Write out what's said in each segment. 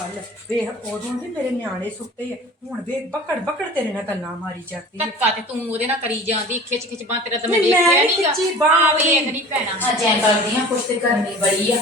ਗੱਲ। ਵੇਖ ਉਦੋਂ ਵੀ ਮੇਰੇ ਨਿਆਣੇ ਸੁੱਤੇ ਆ। ਹੁਣ ਵੇਖ ਬੱਕੜ ਬੱਕੜ ਤੇਰੇ ਨਾਲ ਗੱਲਾਂ ਮਾਰੀ ਜਾਂਦੀ ਆ। ਧੱਕਾ ਤੇ ਤੂੰ ਉਹਦੇ ਨਾਲ ਕਰੀ ਜਾਂਦੀ ਖਿੱਚ ਖਿੱਚ ਬਾਂ ਤੇਰਾ ਤਾਂ ਮੈਂ ਨਹੀਂ, ਮੈਂ ਦੇਖਿਆ ਨੀ ਨਹੀਂਗਾ ਖਿੱਚੀ ਬਾਂਹ ਆ ਵੇਖ ਨਹੀਂ ਪੈਣਾ ਅੱਜ ਐਂ ਕਰਦੀ ਆ ਕੁਛ ਤੇ ਗਰਮੀ ਬੜੀ ਆ।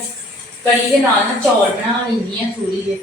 ਕੜੀ ਦੇ ਨਾਲ ਨਾ ਚੌਲ ਬਣਾ ਲੈਂਦੀ ਆ ਥੋੜੀ ਜਿਹੀ।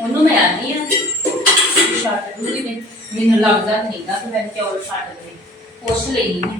ਉਹਨੂੰ ਮੈਂ ਆਨੀ ਆ ਛੱਡ ਦੂਗੀ ਨੇ ਮੈਨੂੰ ਲੱਗਦਾ ਨਹੀਂਗਾ ਕਿ ਮੈਂ ਚੌਲ ਛੱਡ ਦੇ ਪੁੱਛ ਲਈ ਮੈਂ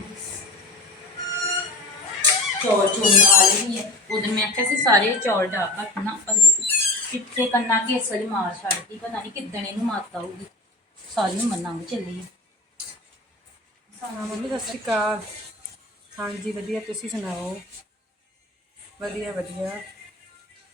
ਚੌਲ ਚੁਣ ਵਾਲੇ ਹੀ। ਆ ਉਦੋਂ ਮੈਂ ਆਖਿਆ ਸੀ ਸਾਰੇ ਚੌਲ ਡਾਬਾ ਕਿੰਨਾ ਪਰ ਕਿੱਥੇ ਕੰਨਾ ਕੇਸਰੀ ਮਾਰ ਛੱਡਦੀ ਪਤਾ ਨਹੀਂ ਕਿੱਦਣ ਇਹਨੂੰ ਮਾਤ ਆਊਗੀ ਸਾਰੀ ਉਮਰ ਲੰਘ ਚੱਲੀ ਆ ਹਾਂ ਮੰਮੀ ਸਤਿ ਸ਼੍ਰੀ ਅਕਾਲ। ਹਾਂਜੀ ਵਧੀਆ ਤੁਸੀਂ ਸੁਣਾਓ? ਵਧੀਆ ਵਧੀਆ।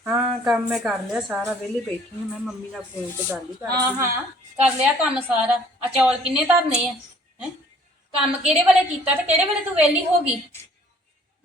ਹਾਂ ਕੰਮ ਮੈਂ ਕਰ ਲਿਆ ਸਾਰਾ ਵਿਹਲੀ ਬੈਠੀ ਹਾਂ। ਮੈਂ ਮੰਮੀ ਨਾਲ ਫੋਨ ਤੇ ਗੱਲ ਹੀ ਹਾਂ ਕਰਦੀ ਹਾਂ ਕਰ ਲਿਆ ਕੰਮ ਸਾਰਾ। ਆ ਚੌਲ ਕਿੰਨੇ ਧਰਨੇ ਆ? ਹੈ? ਕੰਮ ਕਿਹੜੇ ਵੇਲੇ ਕੀਤਾ ਤੇ ਕਿਹੜੇ ਵੇਲੇ ਤੂੰ ਵਿਹਲੀ ਹੋ ਗਈ?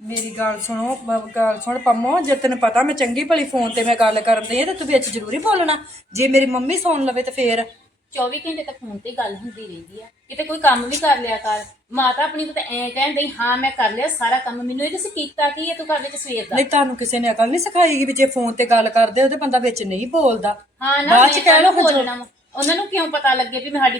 ਮੇਰੀ ਗੱਲ ਸੁਣੋ ਬ- ਗੱਲ ਸੁਣ ਪੰਮੋ ਜੇ ਤੈਨੂੰ ਪਤਾ ਮੈਂ ਚੰਗੀ ਭਲੀ ਫੋਨ ਤੇ ਮੈਂ ਗੱਲ ਕਰਦੀ ਆ ਤੇ ਤੂੰ ਵਿੱਚ ਜ਼ਰੂਰੀ ਬੋਲਣਾ। ਜੇ ਮੇਰੀ ਮੰਮੀ ਸੁਣ ਲਵੇ ਤੇ ਫੇਰ। 24 ਘੰਟੇ ਤੱਕ ਫੋਨ ਤੇ ਹੀ ਗੱਲ ਹੁੰਦੀ ਰਹਿੰਦੀ ਆ। ਕਿਤੇ ਕੋਈ ਕੰਮ ਵੀ ਕਰ ਲਿਆ ਕਰ। ਮਾਤਾ ਆਪਣੀ ਨੂੰ ਤਾਂ ਐਂ ਕਹਿੰਦੀ ਹਾਂ ਮੈਂ ਕਰ ਲਿਆ ਸਾਰਾ ਕੰਮ ਮੈਨੂੰ ਇਹ ਤੁਸੀਂ ਕੀਤਾ ਕੀ ਹੈ ਤੂੰ ਕਰਦੇ ਤੇ ਸਵੇਰ ਦਾ? ਨਹੀਂ ਤੁਹਾਨੂੰ ਕਿਸੇ ਨੇ ਅਕਲ ਨਹੀਂ ਸਿਖਾਈ ਵੀ ਜੇ ਫੋਨ ਤੇ ਗੱਲ ਕਰਦੇ ਉਹਦੇ ਬੰਦਾ ਵਿੱਚ ਨਹੀਂ ਬੋਲਦਾ। ਹਾਂ ਨਾ ਬਾਅਦ ਚ ਮੈਂ ਕਹਿ ਲਓ ਕਾਹਨੂੰ ਬੋਲਣਾ ਵਾ। ਉਹਨਾਂ ਨੂੰ ਕਿਉਂ ਪਤਾ ਲੱਗੇ ਵੀ ਮੈਂ ਸਾਡੀ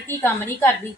ਧੀ ਕੰਮ ਨਹੀਂ ਕਰਦੀ?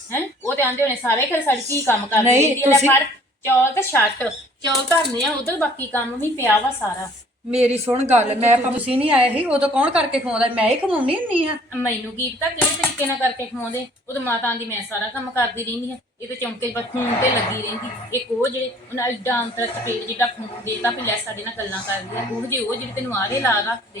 ਹੈ? ਉਹ ਤੇ ਆਂਦੇ ਹੋਣੇ ਸਾਰੇ ਘਰ ਸਾਡੀ ਧੀ ਕੰਮ ਕਰਦੀ ਨਹੀਂ, ਰਹਿੰਦੀ ਆ। ਲੈ ਤੁਸੀਂ- ਫੜ। ਚੌਲ ਤੇ ਛੱਟ ਚੌਲ ਧਰਨੇ ਆ ਉਧਰ ਬਾਕੀ ਕੰਮ ਵੀ ਪਿਆ ਵਾ ਸਾਰਾ। ਮੇਰੀ ਸੁਣ ਗੱਲ ਮੈਂ ਪੰਮਸੀ ਨਹੀਂ ਆਇਆ ਸੀ ਉਦੋਂ ਕੌਣ ਕਰਕੇ ਖਵਾਉਂਦਾ? ਮੈਂ ਹੀ ਖਵਾਉਣੀ ਹੁੰਦੀ ਆ ਮੈਨੂੰ ਕੀ ਪਤਾ ਕਿਹੜੇ ਤਰੀਕੇ ਨਾਲ ਕਰਕੇ ਖਵਾਉਂਦੇ? ਉਹ ਤਾਂ ਮਾਤਾ ਆਂਦੀ ਮੈਂ ਸਾਰਾ ਕੰਮ ਕਰਦੀ ਰਹਿੰਦੀ ਹਾਂ। ਇਹ ਤੇ ਚੌਂਕੇ ਖੂਨ ਤੇ ਲੱਗੀ ਰਹਿੰਦੀ। ਇੱਕ ਉਹ ਜਿਹੜੇ ਉਹਨਾਂ ਐਡਾ ਅੰਤਰ ਚਪੇੜ ਜਿਹੜਾ ਖੂਨ ਦੇਤਾ ਵੀ ਲੈ ਸਾਡੇ ਨਾਲ ਗੱਲਾਂ ਕਰਦੀ ਆ। ਉਹ ਜੇ ਉਹ ਜਿਹੜੇ ਤੈਨੂੰ ਆਰੇ ਲਾ ਰੱਖਦੇ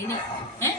ਨੇ ਹੈ?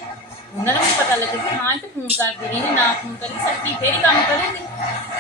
ਉਹਨਾਂ ਨੂੰ ਵੀ ਪਤਾ ਲੱਗੇ ਕਿ ਹਾਂ ਤਾਂ ਖੂਨ ਕਰਦੀ ਰਹਿੰਦੀ ਨਾ ਖੂਨ ਕਰੀ ਸਕਦੀ ਫੇਰ ਹੀ ਕੰਮ ਕਰੂਗੀ।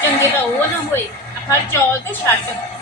ਚੰਗੇ ਤਾਂ ਉਹ ਨਾ ਹੋਏ। ਆ ਫੜ ਚੌਲ ਤੇ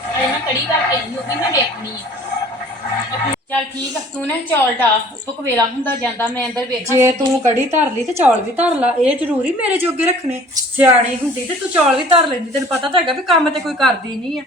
ਛੱਟ ਇਹਨਾਂ ਕੜੀ ਕਰਕੇ ਆਈ ਉਹ ਵੀ ਮੈਂ ਵੇਖਣੀ ਆ। ਚੱਲ ਠੀਕ ਆ ਤੂੰ ਨਾ ਚੌਲ ਉੱਤੋਂ ਕਵੇਲਾ ਹੁੰਦਾ ਜਾਂਦਾ ਮੈਂ ਅੰਦਰ ਵੇਖਾਂ। ਜੇ ਤੂੰ ਕੜੀ ਧਰ ਲਈ ਤੇ ਚੌਲ ਵੀ ਧਰ ਲਾ ਇਹ ਜ਼ਰੂਰੀ ਮੇਰੇ ਜੋਗੇ ਰੱਖਣੇ। ਸਿਆਣੀ ਹੁੰਦੀ ਤੇ ਤੂੰ ਚੌਲ ਵੀ ਧਰ ਲੈਂਦੀ ਤੈਨੂੰ ਪਤਾ ਤਾਂ ਹੈਗਾ ਵੀ ਕੰਮ ਤੇ ਕੋਈ ਕਰਦੀ ਨਹੀਂ ਆ।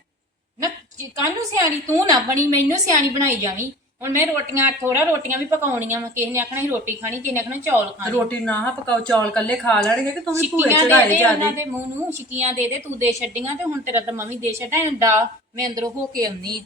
ਨਾ ਕਾਹਨੂੰ ਸਿਆਣੀ ਤੂੰ ਨਾ ਬਣੀ ਮੈਨੂੰ ਸਿਆਣੀ ਬਣਾਈ ਜਾਵੀਂ। ਹੁਣ ਮੈਂ ਰੋਟੀਆਂ ਥੋੜਾ ਰੋਟੀਆਂ ਵੀ ਪਕਾਉਣੀਆਂ ਵਾ ਕਿਸੇ ਨੇ ਆਖਣਾ ਸੀ ਰੋਟੀ ਖਾਣੀ ਕਿਸੇ ਨੇ ਆਖਣਾ ਚੌਲ ਖਾਣੇ। ਰੋਟੀ ਨਾ ਪਕਾਓ ਚੌਲ ਕੱਲੇ ਖਾ ਲੈਣਗੇ ਕਿ ਤੂੰ ਵੀ ਭੂਏ ਛਿੱਕੀਆਂ ਦੇ ਚੜਾਏ ਦੇ ਜਾਦੇ ਦੇ ਮੂੰਹ ਨੂੰ ਛਿੱਕੀਆਂ ਦੇ ਦੇ ਤੂੰ ਦੇ ਛੱਡੀਆਂ ਤੇ ਹੁਣ ਤੇਰਾ ਤਾਂ ਮੈਂ ਵੀ ਦੇ ਛੱਡਾਂ ਡਾ ਮੈਂ ਅੰਦਰੋਂ ਹੋ ਕੇ ਆਉਣੀ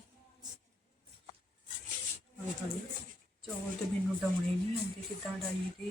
ਚੌਲ ਤੇ ਮੈਨੂੰ ਡਾਉਣੇ ਨਹੀਂ ਆਉਂਦੇ ਕਿਦਾਂ ਡਾਈ ਤੇ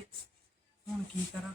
ਹੁਣ ਕੀ ਕਰਾਂ?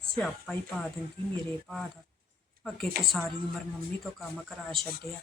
ਸਿਆਪਾ ਹੀ ਪਾ ਦਿੰਦੀ ਮੇਰੇ ਭਾ ਦਾ। ਅੱਗੇ ਤੇ ਸਾਰੀ ਉਮਰ ਮੰਮੀ ਤੋਂ ਕੰਮ ਕਰਾ ਛੱਡਿਆ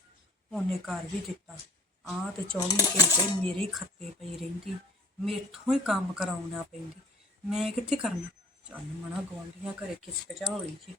ਉਹਨੇ ਕਰ ਵੀ ਦਿੱਤਾ। ਆਹ ਤੇ 24 ਘੰਟੇ ਮੇਰੇ ਖੱਤੇ ਪਈ ਰਹਿੰਦੀ, ਮੇਥੋਂ ਹੀ ਕੰਮ ਕਰਾਉਣਾ ਪੈਂਦੀ। ਮੈਂ ਕਿੱਥੇ ਕਰਨਾ? ਚੱਲ ਮਣਾ ਗਵਾਂਢੀਆਂ ਘਰੇ ਕਿਸ ਕਚਾਉਲੀ ਜੀ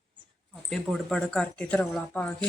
ਆਪੇ ਬੁੜਬੜ ਕਰਕੇ ਤੇ ਰੌਲਾ ਪਾ ਕੇ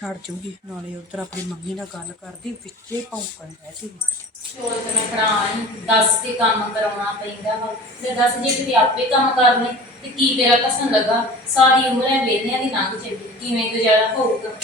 ਛੱਡ ਜੂਗੀ, ਨਾਲੇ ਉਧਰ ਆਪਣੀ ਮੰਮੀ ਨਾਲ ਗੱਲ ਕਰਦੀ, ਵਿੱਚੇ ਭੌਂਕਣ ਰਹਿ ਸੀ ਚੌਲ ਤੇ ਮੈਂ ਫੜਾਈ ਦੱਸ ਕੇ ਕੰਮ ਕਰਾਉਣਾ ਪੈਂਦਾ ਵਾ। ਤੇ ਦੱਸ ਜੇ ਤੁਸੀਂ ਆਪੇ ਕੰਮ ਕਰਨੇ, ਤੇ ਕੀ ਤੇਰਾ ਕਸਨ ਲੱਗਾ? ਸਾਰੀ ਉਮਰ ਐ ਵੇਲਿਆਂ ਦੀ ਲੰਘ ਚੱਲੀ ਕਿਵੇਂ ਗੁਜ਼ਾਰਾ ਹੋਊਗਾ?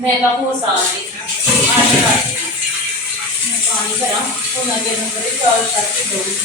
ਮੈਂ ਤਾਂ ਹੋ ਸਾਲ ਦੇਖਣਾ ਅੱਜ ਕਰ ਪਾਣੀ ਭਰਾਂ ਉਹ ਨਾ ਜੇ ਮੈਂ ਚੌਲ ਕਰਕੇ ਦਊਗੀ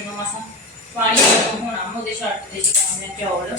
ਮੈਂ ਮਸਾ ਪਾਣੀ ਗਰਮ ਹੋਣਾ ਉਹਦੇ ਛੱਟ ਦੇ ਚਕਾਉਂਦੇ ਚੌਲ।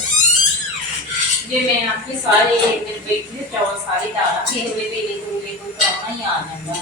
ਜੇ ਮੈਂ ਆਖੀ ਸਾਰੇ ਮੇਰੇ ਬੈਠੇ ਚੌਲ ਸਾਰੇ ਡਾਲਾ ਕਿਸੇ ਵੇਲੇ ਵੇਲੇ ਦੂਲੇ ਕੋਈ ਕਰਾਉਣਾ ਹੀ ਆ ਜਾਂਦਾ।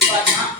ਪਰ ਨਾ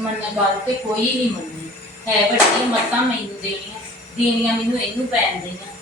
ਮੰਨ ਗੱਲ ਤੇ ਕੋਈ ਨਹੀਂ ਮੰਨੀ ਹੈ ਵੱਡੀ ਮੱਤਾਂ ਮੈਨੂੰ ਦੇਣੀਆਂ ਦੇਣੀਆਂ ਮੈਨੂੰ ਇਹਨੂੰ ਪੈਣ ਦੇਣੀਆਂ।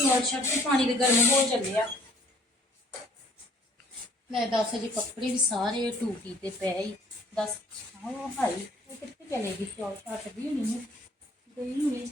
ਯਾਰ ਪਾਣੀ ਦੇ ਗਰਮ ਹੋ ਚੱਲਿਆ ਮੈਂ ਦੱਸ ਜੀ ਕੱਪੜੇ ਵੀ ਸਾਰੇ ਟੂਟੀ ਤੇ ਪਏ ਹੀ ਦੱਸ ਉਹ ਹਾਈ, ਉਹ ਕਿੱਥੇ ਚਲੇਗੀ ਚੌਲ ਛੱਡਦੀ ਨਹੀਂ ਗਈ ਨਹੀਂ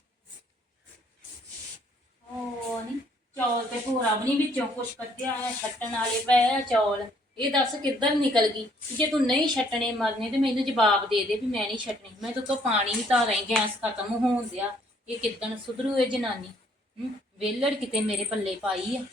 ਉਹ ਨਹੀਂ ਚੌਲ ਤੇ ਭੂਰਾ ਵੀ ਨਹੀਂ ਵਿੱਚੋਂ ਕੁਛ ਕੱਢਿਆ ਹੈ ਛੱਟਣ ਵਾਲੇ ਪਏ ਆ ਚੌਲ। ਇਹ ਦੱਸ ਕਿੱਧਰ ਨਿਕਲ ਗਈ? ਜੇ ਤੂੰ ਨਹੀਂ ਛੱਟਣੇ ਮਰਨੇ, ਤੇ ਮੈਨੂੰ ਜਵਾਬ ਦੇ ਦੇ ਵੀ ਮੈਂ ਨਹੀਂ ਛੱਟਣੀ। ਮੈਂ ਤਾਂ ਤੋਂ ਪਾਣੀ ਵੀ ਧਾਰਾਂ ਹੀ ਗੈਸ ਖਤਮ ਹੋਣ ਦਿਆ। ਇਹ ਕਿੱਦਣ ਸੁਧਰੂ ਇਹ ਜਨਾਨੀ? ਹੂੰ ਵੇਲੜ ਕਿਤੇ ਮੇਰੇ ਪੱਲੇ ਪਾਈ ਆ।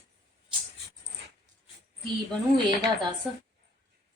ਕੀ ਬਣੂ ਇਹਦਾ ਦੱਸ?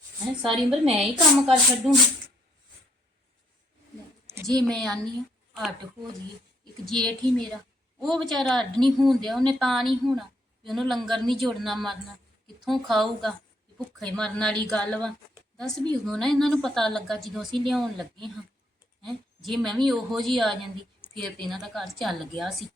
ਹੈ, ਸਾਰੀ ਉਮਰ ਮੈਂ ਹੀ ਕੰਮ ਕਰ ਛੱਡੂੰਗੀ। ਜੇ ਮੈਂ ਆਨੀ ਆ, ਅੱਡ ਹੋ ਜੀ ਇੱਕ ਜੇਠ ਹੀ ਮੇਰਾ, ਉਹ ਵਿਚਾਰਾ ਅੱਡ ਨਹੀਂ ਹੁੰਦਿਆ ਉਹਨੇ ਤਾਂ ਨਹੀਂ ਹੋਣਾ ਵੀ ਉਹਨੂੰ ਲੰਗਰ ਨਹੀਂ ਜੋੜਨਾ ਮਰਨਾ, ਕਿੱਥੋਂ ਖਾਊਗਾ ਭੁੱਖੇ ਮਰਨ ਵਾਲੀ ਗੱਲ ਵਾ। ਦੱਸ ਵੀ ਉਦੋਂ ਨਾ ਇਹਨਾਂ ਨੂੰ ਪਤਾ ਲੱਗਾ ਜਦੋਂ ਅਸੀਂ ਲਿਆਉਣ ਲੱਗੇ ਹਾਂ, ਹੈ, ਜੇ ਮੈਂ ਵੀ ਉਹੋ ਜੀ ਆ ਜਾਂਦੀ, ਫਿਰ ਤੇ ਇਹਨਾਂ ਦਾ ਘਰ ਚੱਲ ਗਿਆ ਸੀ।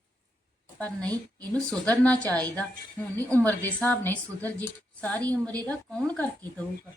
ਪਰ ਨਹੀਂ, ਇਹਨੂੰ ਸੁਧਰਨਾ ਚਾਹੀਦਾ, ਹੁਣ ਨਹੀਂ ਉਮਰ ਦੇ ਹਿਸਾਬ ਨਾਲ ਸੁਧਰ ਜੇ, ਸਾਰੀ ਉਮਰ ਇਹਦਾ ਕੌਣ ਕਰਕੇ ਦਊਗਾ?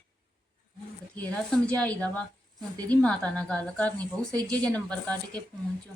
ਹੁਣ ਬਥੇਰਾ ਸਮਝਾਈਦਾ ਵਾ। ਹੁਣ ਤੇ ਮਾਤਾ ਨਾਲ ਗੱਲ ਕਰਨੀ ਪਊ, ਸਹਿਜੇ ਜੇ ਨੰਬਰ ਕੱਢ ਕੇ ਫੋਨ ਚੋਂ।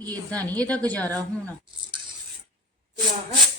ਵੀ ਇਦਾਂ ਨਹੀਂ ਇਹਦਾ ਗੁਜ਼ਾਰਾ ਹੋਣਾ।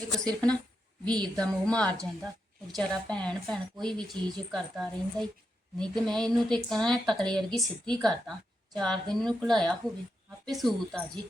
ਇੱਕ ਸਿਰਫ ਨਾ ਵੀਰ ਦਾ ਮੂੰਹ ਮਾਰ ਜਾਂਦਾ। ਉਹ ਵਿਚਾਰਾ ਭੈਣ ਭੈਣ ਕੋਈ ਵੀ ਚੀਜ਼ ਕਰਦਾ ਰਹਿੰਦਾ ਹੀ ਨਹੀਂ ਤੇ ਮੈਂ ਇਹਨੂੰ ਤੇ ਇੱਕ ਨਾ ਤਕਲੇ ਵਰਗੀ ਸਿੱਧੀ ਕਰਦਾ। ਚਾਰ ਦਿਨ ਇਹਨੂੰ ਘੁਲਾਇਆ ਹੋਵੇ, ਆਪੇ ਸੂਤ ਆ ਜੀ।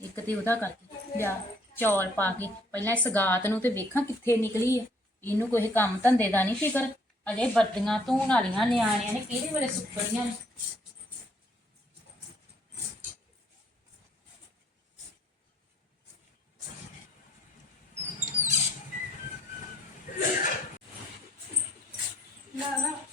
ਇੱਕ ਤੇ ਉਹਦਾ ਕਰਕੇ ਵਿਆਹ ਚੌਲ ਪਾ ਕੇ, ਪਹਿਲਾਂ ਸਗਾਤ ਨੂੰ ਤੇ ਵੇਖਾਂ ਕਿੱਥੇ ਨਿਕਲੀ ਆ। ਇਹਨੂੰ ਕੋਈ ਕੰਮ ਧੰਦੇ ਦਾ ਨਹੀਂ ਫਿਕਰ। ਅਜੇ ਵਰਦੀਆਂ ਧੋਣ ਵਾਲੀਆਂ ਨਿਆਣਿਆਂ ਨੇ ਕਿਹੜੇ ਵੇਲੇ ਸੁੱਕਣੀਆਂ ਨੇ?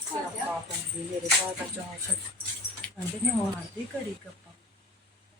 ਸਿਆਪਾ ਪੈਂਦੀ ਮੇਰੇ ਭਾਅ ਦਾ ਚਾਹ ਛੱਡ ਕਹਿੰਦੇ ਨੇ ਮਾਰਦੀ ਘੜੀ ਕੱਪਾ।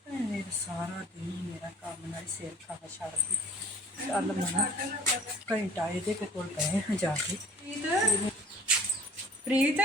ਭੈਣੇ ਤਾਂ ਸਾਰਾ ਦਿਨ ਹੀ ਮੇਰਾ ਕੰਮ ਨਾਲ ਹੀ ਸਿਰ ਖਾ ਛੱਡਦੀ ਚੱਲ ਮਨਾ ਘੰਟਾ ਇਹਦੇ ਕੋਲ ਕੋਲ ਪਏ ਹਾਂ ਜਾ ਕੇ। ਪ੍ਰੀਤ?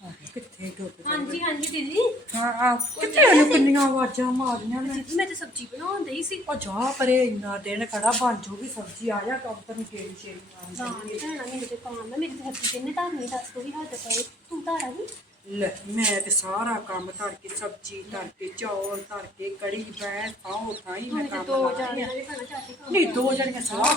ਆਹ, ਕਿੱਥੇ ਡੁੱਬ ਹਾਂਜੀ ਹਾਂਜੀ ਦੀਦੀ। ਹਾਂ ਆ ਕਿੱਥੇ ਉਹਨੂੰ ਕਿੰਨੀਆਂ ਆਵਾਜ਼ਾਂ ਮਾਰੀਆਂ ਨੇ? ਦੀਦੀ ਮੈਂ ਤੇ ਸਬਜ਼ੀ ਬਣਾਉਣ ਡਈ ਸੀ। ਉਹ ਜਾ ਪਰੇ ਇੰਨਾ ਦਿਨ ਖੜਾ ਬਣ ਜੂਗੀ ਸਬਜ਼ੀ ਆ ਜਾ ਕੰਮ ਤੈਨੂੰ ਕਿਹੜੀ ਛੇੜੀ ਹਾਂ ਮਾਰੀ ਭੈਣਾ ਮੇਰੇ ਤੇ ਕੰਮ ਹੈ ਮੇਰੀ ਤੇ ਸਬਜ਼ੀ ਕਿੰਨੇ ਧਰਨੀ ਦੱਸ ਤੂੰ ਵੀ ਹੱਥ ਪਏ। ਤੂੰ ਧਾਰਾ ਨਹੀਂ ਲੈ ਮੈਂ ਤੇ ਸਾਰਾ ਕੰਮ ਧਰ ਕੇ ਸਬਜ਼ੀ ਧਰ ਕੇ ਚੌਲ ਧਰ ਕੇ ਕੜੀ ਬੈਠ ਖਾਓ ਥਾਈ ਮੈਂ ਕੰਮ ਦੋ ਲਾ ਜਾਣੇ ਲਿਆ। ਨੇ ਭੈਣਾ ਚਾਚੀ ਕੰਮ ਨਹੀਂ ਦੋ ਜਣੀਆਂ ਸਾਰਾ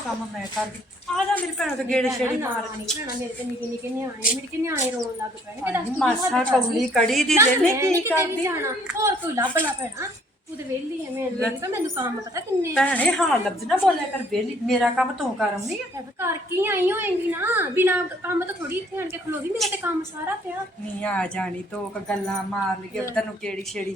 ਕੰਮ ਮੈਂ ਕਰਦੀ ਆ ਜਾ ਮੇਰੇ ਭੈਣ ਤੋਂ ਗੇੜੇ ਛੇੜੀ ਮਾਰ। ਨਹੀਂ ਭੈਣਾ ਮੇਰੇ ਤੇ ਨਿੱਕੇ ਨਿੱਕੇ ਨਿਆਣੇ ਮੇਰੇ ਕੇ ਨਿਆਣੇ ਰੋਣ ਲੱਗ ਪੈਣਗੇ ਦੱਸ ਮਾਸਾ ਕੌਲੀ ਕੜੀ ਦੀ ਲੈ ਲੈ ਕੀ ਕਰਦੀ? ਹੋਰ ਕੋਈ ਲੱਭ ਲਾ ਭੈਣਾ। ਤੂੰ ਤੇ ਵਿਹਲੀ ਐ ਮੈਨੂੰ ਲੱਗਦਾ ਮੈਨੂੰ ਕੰਮ ਪਤਾ ਕਿੰਨੇ ਭੈਣੇ ਹਾਂ ਲਫ਼ਜ਼ ਨਾ ਬੋਲਿਆ ਕਰ ਬੇਲੀ ਮੇਰਾ ਕੰਮ ਤੂੰ ਕਰਮ ਨਹੀਂ ਮੈਂ ਕਿਹਾ ਘਰ ਕੀ ਆਈ ਹੋਏਗੀ ਨਾ। ਬਿਨਾ ਕੰਮ ਤੋਂ ਥੋੜੀ ਇੱਥੇ ਆਣ ਕੇ ਖਲੋਦੀ ਮੇਰਾ ਤੇ ਕੰਮ ਸਾਰਾ ਪਿਆ। ਨਹੀਂ ਆ ਜਾਣੀ ਦੋ ਕੁ ਗੱਲਾਂ ਮਾਰ ਲਈਏ ਉਧਰ ਨੂੰ ਕਿਹੜੀ ਛੇੜੀ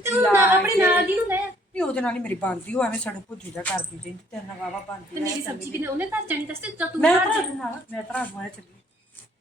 ਤੇ ਚ ਹੁਣ ਲਾ ਨਾ ਆਪਣੇ ਨਾਲ ਦੀ ਨੂੰ ਲੈ। ਨਹੀਂ ਉਹਦੇ ਨਾਲ ਹੀ ਮੇਰੀ ਬਣਦੀ ਉਹ ਐਵੇਂ ਸਾਡੇ ਭੁੱਜੀ ਜਾ ਕਰਦੀ ਰਹਿੰਦੀ ਤੇਰੇ ਨਾਲ ਵਾਵਾ ਬਣਦੀ ਤੇ ਮੇਰੀ ਸਬਜ਼ੀ ਕਿਨੇ ਉਹਨੇ ਘਰ ਜਾਣੀ ਦੱਸ ਤੇ ਜਾਂ ਤੂੰ ਮੈਂ ਘਰ ਤਰਾ ਜਾ। ਨਾਲ ਮੈਂ ਤਰਾ ਨੂੰ ਚੱਲੀ।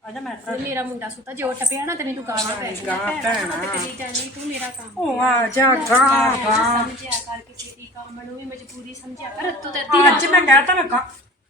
ਆ ਜਾ ਮੈਂ ਤੇ ਮੇਰਾ ਮੁੰਡਾ ਸੁੱਤਾ ਜੇ ਉੱਠ ਪਿਆ ਨਾ ਤੇ ਮੈਨੂੰ ਗਾਲਾਂ ਪੈ ਗਾਂ ਗਈਆਂ ਭੈਣਾ। ਤੇ ਕਰੀ ਜਾਣੀ ਤੂੰ ਮੇਰਾ ਕੰਮ ਉਹ ਆ ਜਾ ਗਾਂ ਗਾਂ ਸਮਝਿਆ ਕਰ ਕਿਸੇ ਦੀ ਕੰਮ ਨੂੰ ਵੀ ਮਜਬੂਰੀ ਸਮਝਿਆ ਕਰ ਤੂੰ ਤੇ ਅੱਧੀ ਅੱਜ ਮੈਂ ਕਹਤਾ ਮੈਂ ਗਾਂ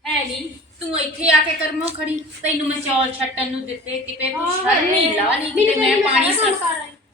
ਹੈ ਨਹੀਂ ਤੂੰ ਇੱਥੇ ਆ ਕੇ ਕਰਮੋ ਖੜੀ ਤੈਨੂੰ ਮੈਂ ਚੌਲ ਛੱਟਣ ਨੂੰ ਦਿੱਤੇ ਕਿਤੇ ਤੂੰ ਸ਼ਰਮ ਹੀ ਲਾ ਲਈ ਕਿਤੇ ਮੈਂ ਪਾਣੀ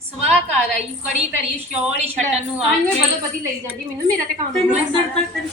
ਸਵਾਹ ਕਰ ਆਈ ਕੜੀ ਧਰੀ ਚੌਲ ਹੀ ਛੱਟਣ ਨੂੰ ਆ ਆਈਏ ਕੇ। ਬਦੋ ਬਦੀ ਲਈ ਜਾਂਦੀ ਮੈਨੂੰ ਮੇਰਾ ਤੇ ਕੰਮ ਤੈਨੂੰ ਸਾਰਾ। ਤੱਕ ਤੈਨੂੰ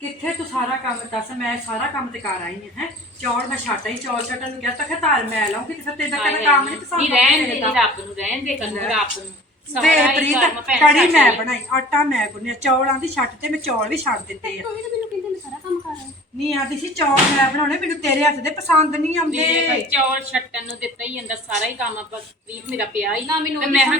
ਕਿੱਥੇ ਤੂੰ ਸਾਰਾ ਕੰਮ ਦੱਸ ਮੈਂ ਸਾਰਾ ਕੰਮ ਤੇ ਕਰ ਆਈ ਹਾਂ ਹੈ? ਚੌਲ ਮੈਂ ਛੱਟ ਆਈ ਚੌਲ ਛੱਟਣ ਨੂੰ ਕਿਹਾ ਤਾਂ ਕਿ ਧਾਰ ਮੈਂ ਲਾਉਂਗੀ ਤੇ ਫਿਰ ਤੇਰਾ ਕਹਿੰਦਾ ਕੰਮ ਨਹੀਂ ਪਸੰਦ ਨਹੀਂ ਰਹਿਣ ਦੇ ਨਹੀਂ ਰੱਬ ਨੂੰ ਰਹਿਣ ਦੇ ਕੰਨ ਰੱਬ ਨੂੰ। ਹੀ ਪ੍ਰੀਤ ਕੜੀ ਮੈਂ। ਬਣਾਈ ਆਟਾ ਮੈਂ ਗੁੰਨਿਆ ਚੌਲਾਂ ਦੀ ਛੱਟ ਤੇ ਮੈਂ ਚੌਲ ਵੀ ਛੱਡ ਦਿੱਤੇ ਆ। ਤੂੰ ਵੀ ਤਾਂ ਮੈਨੂੰ ਕਹਿੰਦੇ ਮੈਂ ਸਾਰਾ ਕੰਮ ਕਰ ਆਈ। ਨਹੀਂ ਆਦੀ ਸੀ ਚੌਲ ਮੈਂ ਬਣਾਉਣੇ ਮੈਨੂੰ ਤੇਰੇ ਹੱਥ ਦੇ ਪਸੰਦ ਨਹੀਂ ਦੇ ਆਉਂਦੇ ਚੌਲ ਛੱਟਣ ਨੂੰ ਦਿੱਤਾ ਹੀ ਅੰਦਰ ਸਾਰਾ ਹੀ ਕੰਮ ਪ੍ਰੀਤ ਮੇਰਾ ਪਿਆ ਹੀ ਨਾ ਮੈਨੂੰ ਤੇ ਮੈਂ ਹਾਂ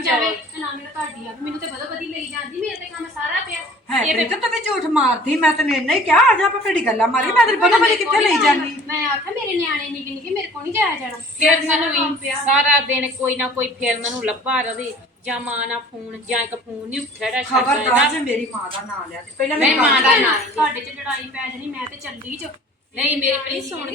ਚੌਲ। ਤੇ ਨਾ ਮੇਰਾ ਘਰ ਦੀ ਆ ਮੈਨੂੰ ਤੇ ਬਦੋ ਬਦੀ ਲਈ ਜਾਂਦੀ ਮੇਰੇ ਤੇ ਕੰਮ ਸਾਰਾ ਪਿਆ। ਹੈ ਪ੍ਰੀਤ ਤੂੰ ਵੀ ਝੂਠ ਮਾਰਦੀ ਮੈਂ ਤੈਨੂੰ ਇੰਨਾ ਹੀ ਕਿਹਾ ਆ ਜਾ ਆਪਾਂ ਕਿਹੜੀ ਗੱਲਾਂ ਮਾਰੀ ਮੈਂ ਤੈਨੂੰ ਪਤਾ ਮੈਂ ਕਿੱਥੇ ਲਈ ਜਾਨੀ। ਮੈਂ ਆਖਿਆ ਮੇਰੇ ਨਿਆਣੇ ਨਿੱਕੇ ਨਿੱਕੇ ਮੇਰੇ ਕੋਲ ਨਹੀਂ ਜਾਇਆ ਜਾਣਾ। ਫਿਰ ਮੈਨੂੰ ਵੀ ਸਾਰਾ ਦਿਨ ਕੋਈ ਨਾ ਕੋਈ ਫਿਰ ਮੈਨੂੰ ਲੱਭਾ ਰਵੇ ਜਾਂ ਮਾਂ ਨਾ ਫੋਨ ਜਾਂ ਇੱਕ ਫੋਨ ਨਹੀਂ ਉੱਠਿਆ ਖਬਰਦਾਰ ਜੇ ਮੇਰੀ ਮਾਂ ਦਾ ਨਾਂ ਲਿਆ ਤੇ ਪਹਿਲਾਂ ਮੇਰੀ ਮਾਂ ਦਾ ਨਾਂ ਤੁਹਾਡੇ ਚ ਲੜਾਈ ਪੈ ਜਾਣੀ ਮੈਂ ਤੇ ਚੱਲੀ ਜੋ ਨਹੀਂ ਮੇਰੀ ਸੁਣ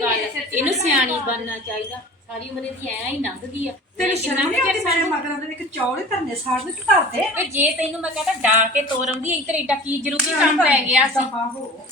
ਗੱਲ। ਇਹਨੂੰ ਸਿਆਣੀ ਬਣਨਾ ਚਾਹੀਦਾ। ਸਾਰੀ ਉਮਰ ਇਹਦੀ ਐ ਹੀ ਲੰਘਦੀ ਆ। ਕਿੰਨਾ ਸ਼ਰਮ ਨਹੀਂ ਕੁ ਆਉਂਦੀ ਮੇਰੇ ਮਗਰਾਂ ਦੇ ਇੱਕ ਚੌਲ ਹੀ ਧਰਨੇ ਸਾੜ ਨੂੰ ਧਰ ਦੇ। ਤੇ ਜੇ ਤੈਨੂੰ ਮੈਂ ਕਹਿੰਦਾ ਡਾ ਕੇ ਤੋਰਮ ਦੀ ਇੱਧਰ ਏਡਾ ਕੀ ਜ਼ਰੂਰੀ ਕੰਮ ਪੈ ਗਿਆ ਸੀ। ਹੋ।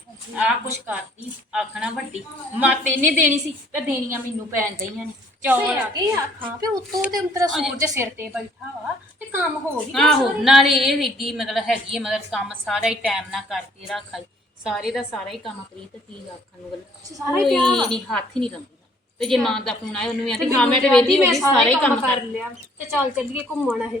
ਆ ਕੁਛ ਕਰਦੀ ਆਖਣਾ ਵੱਡੀ। ਮਾਤੇ ਨੇ ਦੇਣੀ ਸੀ ਤੇ ਦੇਣੀਆਂ ਮੈਨੂੰ ਪੈਣ ਦਈਆਂ ਨੇ। ਚੌਲ ਆ ਕੇ ਆਖਾਂ। ਵੀ ਉੱਤੋਂ ਤੇ ਤੇਰਾ ਸੂਰਜ ਸਿਰ ਤੇ ਬੈਠਾ ਵਾ ਤੇ ਕੰਮ ਹੋ ਵੀ ਗਿਆ ਆਹੋ ਨਾਲੇ ਇਹ ਵੀਡੀ ਮਤਲਬ ਹੈਗੀ ਹੈ ਮਤਲਬ ਕੰਮ ਸਾਰਾ ਹੀ ਟਾਈਮ ਨਾਲ ਕਰਕੇ ਰੱਖਾਈ ਸਾਰੇ ਦਾ ਸਾਰਾ ਹੀ ਕੰਮ ਪ੍ਰੀਤ ਕੀ ਆਖਣ ਨੂੰ ਗੱਲ। ਸਾਰਾ ਹੀ। ਨਹੀਂ ਹੱਥ ਨਹੀਂ ਲਾਉਂਦਾ ਤੇ ਜੇ ਮਾਂ ਦਾ ਫੋਨ ਆਇਆ ਉਹਨੂੰ ਵੀ ਆਂਦੀ ਹਾਂ ਮੈਂ ਤੇ ਵੇਦੀ ਹੋ ਗਈ ਸਾਰਾ ਹੀ ਕੰਮ ਕਰ ਲਿਆ ਤੇ ਚੱਲ ਚੱਲੀਏ ਘੁੰਮਣ ਇਹ।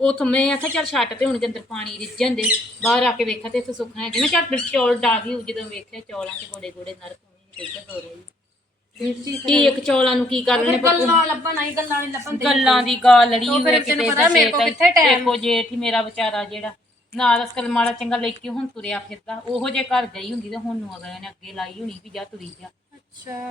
ਉਥੋਂ ਮੈਂ ਆਖਿਆ ਚੱਲ ਛੱਟ ਤੇ ਹੁਣ ਅੰਦਰ ਪਾਣੀ ਰਿੱਝਣ ਦੇ ਬਾਹਰ ਆ ਕੇ ਵੇਖਿਆ ਤੇ ਇੱਥੇ ਸੁੱਕਣਾ ਹੈ ਮੈਂ ਚੱਲ ਚੌਲ ਡਾ ਗਈ ਜਦੋਂ ਵੇਖਿਆ ਚੌਲਾਂ 'ਚ ਗੋੜੇ ਗੋੜੇ ਨਰਕ ਹੋਣੇ ਕਿੱਧਰ ਹੋ। ਰਹੀ ਕੀ ਇੱਕ ਚੌਲਾਂ ਨੂੰ ਕੀ ਕਰ ਲੈਣੇ ਗੱਲਾਂ ਲੱਭਣ ਆਈ ਗੱਲਾਂ ਨਹੀਂ ਲੱਭਣ ਗੱਲਾਂ ਦੀ ਗਾਲ ਲੜੀ ਹੋਏ ਤੈਨੂੰ ਕਿਤੇ ਪਤਾ ਮੇਰੇ ਕੋਲ ਕਿੱਥੇ time? ਦੇਖੋ ਜੇਠ ਮੇਰਾ ਵਿਚਾਰਾ ਜਿਹੜਾ ਨਾਲ ਅਸਕਲ ਮਾੜਾ ਚੰਗਾ ਲੈ ਕੇ ਹੁਣ ਤੁਰਿਆ ਫਿਰਦਾ। ਉਹੋ ਜੇ ਘਰ ਗਈ ਹੁੰਦੀ ਤੇ ਹੁਣ ਨੂੰ ਅਗਲੇ ਨੇ ਅੱਗੇ ਲਾਈ ਹੋਣੀ ਵੀ ਜਾ ਤੁਰੀ ਜਾ।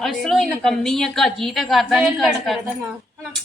ਅਸਲੋਂ ਹੀ ਨਕੰਮੀ ਆ ਗਾਜੀ ਤੇ ਕਰਦਾ ਨਹੀਂ ਗੱਲ ਕਰਦਾ।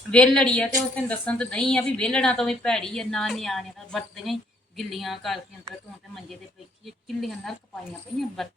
ਵੇਲੜੀ ਆ ਤੇ ਉਸ ਤੈਨੂੰ ਦੱਸਣ ਤੇ ਨਹੀਂ ਆ ਵੀ ਵੇਲੜਾਂ ਤੋਂ ਵੀ ਭੈੜੀ ਆ ਨਾ ਨਿਆਣੇ ਦਾ ਵਰਤੀਆਂ ਹੀ। ਗਿੱਲੀਆਂ ਕਰਕੇ ਅੰਦਰ ਧੋਣ ਤੇ ਮੰਜੇ ਤੇ ਬੈਠੀ ਆ ਕਿੱਲੀਆਂ ਨਰਕ ਪਾਈਆਂ ਪਈਆਂ ਵਰਤ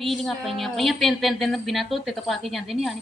ਪੀਲੀਆਂ ਪਈਆਂ ਪਈਆਂ ਤਿੰਨ ਤਿੰਨ ਦਿਨ ਬਿਨਾਂ ਧੋਤੇ ਤੋਂ ਪਾ ਕੇ ਜਾਂਦੇ ਨਿਆਣੇ।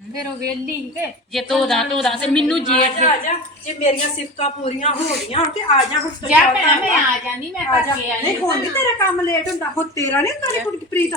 ਫਿਰ ਉਹ ਵੇਲੀ ਤੇ ਜੇ ਧੋਦਾ ਧੋਦਾ ਤੇ ਮੈਨੂੰ ਜੇਠ ਆ ਜਾ ਜੇ ਮੇਰੀਆਂ ਸਿਫਤਾਂ ਪੂਰੀਆਂ ਹੋ ਗਈਆਂ ਤੇ ਆ ਜਾ ਹੁਣ ਜਾ ਭੈਣਾ ਮੈਂ। ਆ ਜਾਂਦੀ ਮੈਂ ਆ ਜਾ। ਨਹੀਂ ਹੁਣ ਤੇਰਾ ਕੰਮ ਲੇਟ ਹੁੰਦਾ ਹੁਣ ਤੇਰਾ ਨਹੀਂ ਹੁੰਦਾ ਨੀ ਕੁੜੀ ਪ੍ਰੀਤ।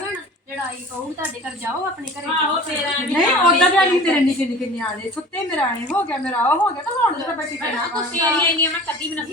ਲੜਾਈ ਪਊ ਤੁਹਾਡੇ ਘਰ ਜਾਓ ਆਪਣੇ ਘਰੇ ਆਹੋ ਜਾਓ ਫੇਰ ਐਵੇਂ ਨਹੀਂ ਉਹਦਾ ਵੀ ਆਲੀ ਮੇਰੇ ਨਿੱਕੇ ਨਿੱਕੇ ਨਿਆਣੇ ਸੁੱਤੇ ਮੇਰਾ ਐ ਹੋ ਗਿਆ ਮੇਰਾ ਉਹ ਹੋ ਗਿਆ ਤਾਂ ਹੁਣ ਜਿਹੜਾ ਬੈਠੀ ਮੈਂ ਕਰਨਾ ਕੁਛ ਤੇਰੀਆਂ ਇੰਨੀਆਂ ਮੈਂ ਕਦੀ ਵੀ ਨਾ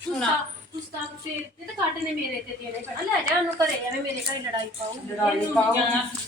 ਤੁਸਤਾ ਤੁਸਤਾ ਤੇ ਤੇ ਤਾਂ ਕੱਢ ਨੇ ਮੇਰੇ ਤੇ ਤੇਰੇ ਪੈਣਾ। ਲੈ ਜਾ ਉਹਨੂੰ ਘਰੇ ਐਵੇਂ ਮੇਰੇ ਘਰੇ ਲੜਾਈ ਪਾਊ। ਲੜਾਈ ਪਾਓ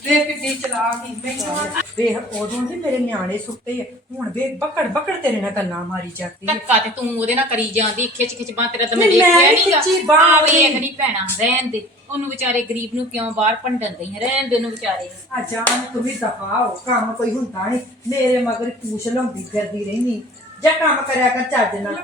ਵੇਖ ਕਿੱਡੀ ਚਲਾਕ ਹੀ ਮੈਨੂੰ ਵੇਖ ਉਦੋਂ ਦੇ ਮੇਰੇ ਨਿਆਣੇ ਸੁੱਤੇ ਆ। ਹੁਣ ਵੇਖ ਬੱਕੜ ਬੱਕੜ ਤੇਰੇ ਨਾਲ ਗੱਲਾਂ ਮਾਰੀ ਜਾਂਦੀ ਆ। ਧੱਕਾ ਤੇ ਤੂੰ ਉਹਦੇ ਨਾਲ ਕਰੀ ਜਾਂਦੀ ਖਿੱਚ ਖਿੱਚ ਬਾਹ ਤੇਰਾ ਤਾਂ ਮੈਂ ਨੀ ਨਹੀਂਗਾ ਆ ਵੇਖ ਉਹਦੀ। ਨਹੀਂ ਭੈਣਾ ਰਹਿਣ ਦੇ। ਉਹਨੂੰ ਵਿਚਾਰੇ ਗਰੀਬ ਨੂੰ ਕਿਉਂ ਬਾਹਰ ਭੰਡਣ ਦਈ? ਰਹਿਣ ਦੇ ਉਹਨੂੰ ਵਿਚਾਰੇ ਨੂੰ। ਆ ਜਾਨ ਤੂੰ ਵੀ ਦਫਾ ਹੋ ਕੰਮ ਕੋਈ ਹੁੰਦਾ ਨਹੀਂ। ਮੇਰੇ ਮਗਰ ਪੂਛ ਲੰਬੀ ਫਿਰਦੀ ਰਹਿਨੀ ਜਾਂ ਕੰਮ ਕਰਿਆ ਕਰ ਚੱਜ ਨਾਲ।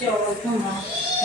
ਚੌਲ ਧੋਣਾ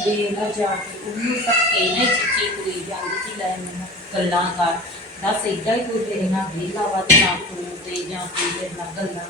ਦੇ ਨਾ ਜਾ ਕੇ ਉਹਨੂੰ ਧੱਕੇ ਨਾਲ ਚਿੱਚੀ ਕੁੜੀ ਜਾਂਦੀ ਸੀ ਲੈ ਮੈਨੂੰ ਗੱਲਾਂ ਕਰ। ਦੱਸ ਏਦਾਂ ਹੀ ਕੋਈ ਤੇਰੇ ਨਾਲ ਵਿਹਲਾ ਵਾ ਤੇ ਨਾ ਤੂੰ ਤੇ ਜਾਂ ਕੋਈ ਤੇਰੇ ਨਾਲ ਗੱਲਾਂ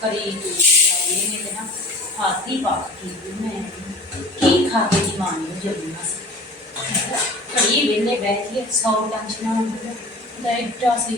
ਕਰੀ ਤੂੰ ਜਾਵੇ ਨੇ ਤੇ ਨਾ ਹਾਥੀ ਪਾਸ ਕੀ ਮੈਂ ਕੀ ਖਾ ਕੇ ਦੀ ਮਾਂ ਨੂੰ ਜਲੂਣਾ ਸੀ। ਕੜੀ ਵੇਲੇ ਬੈਠ ਕੇ ਸੌ ਟੈਨਸ਼ਨਾਂ ਹੁੰਦੀਆਂ ਦਾ ਇੱਡਾ ਸੀ,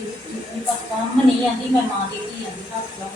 ਉਹਦਾ ਕੰਮ ਨਹੀਂ ਆਂਦੀ, ਮੈਂ ਮਾਂ ਦੀ ਧੀ ਆਂਦੀ, ਹੱਥ ਲਾ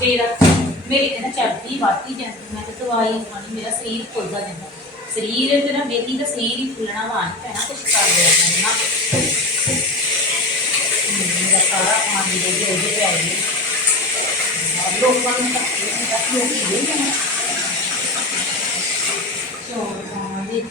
ਤੇਰਾ ਮੇਰੀ ਤੇ ਨਾ ਚੜਦੀ ਵਾਤੀ ਜਾਂਦੀ, ਮੈਂ ਤੇ ਦਵਾਈ ਖਾਣੀ, ਮੇਰਾ ਸਰੀਰ ਫੁੱਲਦਾ ਜਾਂਦਾ। ਸਰੀਰ ਤੇ ਨਾ ਬੇਟੀ ਦਾ ਸਰੀਰ ਹੀ ਫੁੱਲਣਾ ਵਾ ਪੈਣਾ ਕੁਛ ਕਰ ਲਿਆ ਨਾ ਮੇਰਾ ਸਾਰਾ ਪਾਣੀ ਦੇ ਜੋ ਜੇ ਪੈ ਗਈ ਲੋਕਾਂ ਨੂੰ ਤਾਂ ਇਹ ਲੋਕ ਹੀ ਨੇ ਚੋਰ ਪਾਉਣ ਵਿੱਚ।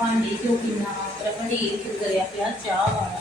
ਭਾਂਡੇ ਕਿਉਂ ਕਿੰਨਾ ਮਾਤਰਾ ਪਨੀਰ ਖਿਲਰਿਆ ਪਿਆ ਚਾਹ ਵਾਲਾ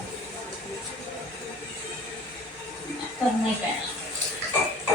ਕਰਨਾ ਹੀ ਪੈਣਾ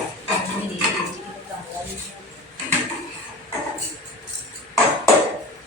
ਮੇਰੀ ਜੀ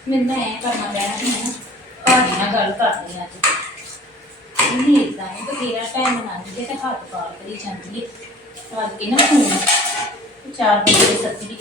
ਮੈਂ ਮੈਂ ਕਰਨਾ ਪੈਣਾ ਕਿ ਮੈਂ ਭਾਜੀ ਨਾਲ ਗੱਲ ਕਰਨੀ ਅੱਜ ਨਹੀਂ ਇਦਾਂ ਹੈ ਬਥੇਰਾ ਟਾਈਮ ਨਾ ਜੇ ਤੇ ਹੱਥ ਪਾਰ ਕਰੀ ਜਾਂਦੀ ਹੈ ਅੱਜ ਕੇ ਨਾ ਫੋਨ ਚਾਰ ਵਜੇ ਦੀ ਸੱਤੀ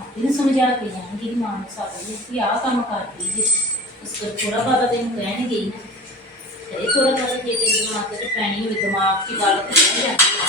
ਆਪੇ ਨੂੰ ਸਮਝਾ ਕੇ ਜਾਣਗੀ ਕਿ ਮਾਂ ਨੂੰ ਸਾਡੀ ਕਿ ਆਹ ਕੰਮ ਕਰਦੀ ਜੀ ਉਸ ਤੋਂ ਥੋੜਾ ਬਾਤਾ ਤੈਨੂੰ ਕਹਿਣਗੇ ਹੀ ਨਾ। ਤੇ ਥੋੜਾ ਬਾਤਾ ਜੇ ਤੇਰੇ ਦਿਮਾਗ ਤੇ ਪੈਣੀ ਹੋਵੇ, ਦਿਮਾਗ ਦੀ ਗੱਲ ਤੇ ਨਹੀਂ ਜਾਂਦੀ ਹੈ।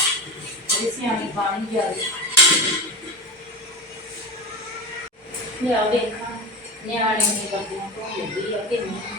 ਇਹ ਸਿਆਣੀ ਬਾਣੀ ਜਾਵੇ ਲਿਆਓ ਦੇਖਾਂ, ਨਿਆਣੇ ਨੇ ਬੱਦੀਆਂ ਤੋਂ ਲੱਗੀ ਆ ਕਿ ਨਹੀਂ।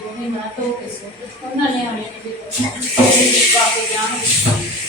ਦੋਵੇਂ ਨਾ ਤੋਂ ਕੇ ਸੋ ਉਹਨਾਂ ਨਿਆਣੇ ਨੇ ਵੀ ਬਾਪੇ ਜਾਣਗੇ।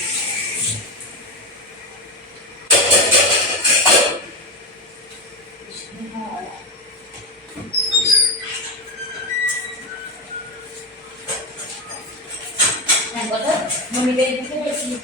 ਮੈਂ ਬਤਾ ਮੰਮੀ ਦੇ ਕਿੱਥੇ ਬੈਠੀ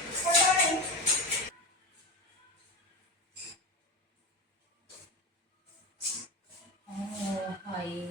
ਓ ਹਾਏ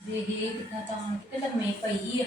ਦੇਹੇ ਕਿਦਾਂ ਤਾਂ ਕਿਤੇ ਲੰਮੇ ਪਈ ਆ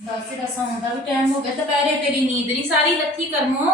ਦਸ ਦਾ ਸੌਣ ਦਾ ਵੀ ਟਾਈਮ ਹੋ ਗਿਆ ਦੁਪਹਿਰੇ ਤੇਰੀ ਨੀਂਦ ਨਹੀਂ ਸਾਰੀ ਲੱਥੀ ਕਰਮੋ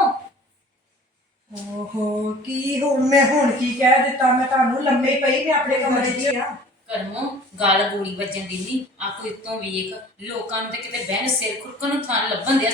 ਓਹੋ, ਕੀ ਹੁਣ ਮੈਂ ਹੁਣ ਕੀ ਕਹਿ ਦਿੱਤਾ? ਮੈਂ ਤੁਹਾਨੂੰ ਲੰਮੇ ਪਈ, ਮੈਂ ਆਪਣੇ ਕਮਰੇ 'ਚ ਆ। ਕਰਮੋ ਗਾਲ ਗੋਲੀ ਵੱਜਣ ਦੀ ਨਹੀਂ ਆਖੋ ਇਤੋਂ ਵੇਖ ਲੋਕਾਂ ਨੂੰ ਤੇ ਕਿਤੇ ਬਹਿਣ ਸਿਰ ਖੁਰਕਣ ਨੂੰ ਥਾਂ ਲੱਭਣ ਦੇ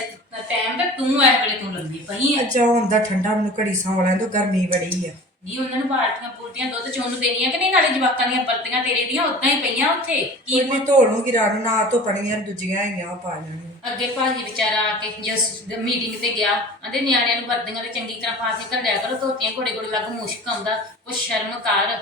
ਟਾਈਮ ਤੇ ਤੂੰ ਐ ਵੇਲੇ ਤੂੰ ਲੰਮੀ ਪਈ ਆ? ਅੱਛਾ ਹੁੰਦਾ ਠੰਡਾ ਮੈਨੂੰ ਘੜੀ ਸੌ ਲੈਣ ਦੋ ਗਰਮੀ ਬੜੀ ਆ। ਨਹੀਂ ਉਹਨਾਂ ਨੂੰ ਬਾਲਟੀਆਂ ਬੁਲਟੀਆਂ ਦੁੱਧ ਚੋਂ ਨੂੰ ਦੇਣੀਆਂ ਕਿ ਨਹੀਂ ਨਾਲੇ ਜਵਾਕਾਂ ਦੀਆਂ ਪਰਤੀਆਂ ਤੇਰੇ ਦੀਆਂ ਉਦਾਂ ਹੀ ਪਈਆਂ ਉੱਥੇ। ਕੀ ਮੈਂ ਧੋ ਲੂੰਗੀ ਰਾਤ ਨੂੰ ਨਾ ਧੋ ਪਣੀਆਂ ਦੂਜੀਆਂ ਉਹ ਪਾ ਜਾਣੀਆਂ ਅੱਗੇ ਭਾਜੀ ਵਿਚਾਰਾ ਆ ਕੇ ਜਸ ਮੀਟਿੰਗ ਤੇ ਗਿਆ। ਆਂਦੇ ਨਿਆਣਿਆਂ ਨੂੰ ਵਰਦੀਆਂ ਤੇ ਚੰਗੀ ਤਰ੍ਹਾਂ ਪਾ ਕੇ ਘੱਲਿਆ ਕਰੋ ਧੋਤੀਆਂ ਘੋੜੇ ਘੋੜੇ ਲੱਗ ਮੁਸ਼ਕ ਆਉਂਦਾ। ਕੁਛ ਸ਼ਰਮ ਕਰ।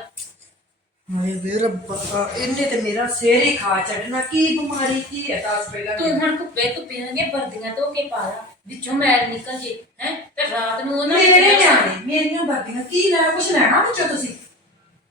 ਹਾਏ ਵੇ ਰੱਬਾ ਇਹਨੇ ਤੇ ਮੇਰਾ ਸਿਰ ਹੀ ਖਾ ਛੱਡਣਾ ਕੀ ਬਿਮਾਰੀ ਕੀ ਹੈ ਦੱਸ ਪਹਿਲਾਂ ਤੂੰ ਹੁਣ ਧੁੱਪੇ ਧੁੱਪੇ ਦੀਆਂ ਵਰਦੀਆਂ ਧੋ ਕੇ ਪਾ ਲਾ ਵਿੱਚੋਂ ਮੈਲ ਨਿਕਲ ਜੇ ਹੈ? ਤੇ ਰਾਤ ਨੂੰ ਉਹਨਾਂ ਮੇਰੇ ਨਿਆਣੇ ਮੇਰੀਆਂ ਬਾਦੀਆਂ ਕੀ ਲੈ ਕੁਛ ਲੈਣਾ ਵਿੱਚੋਂ ਤੁਸੀਂ?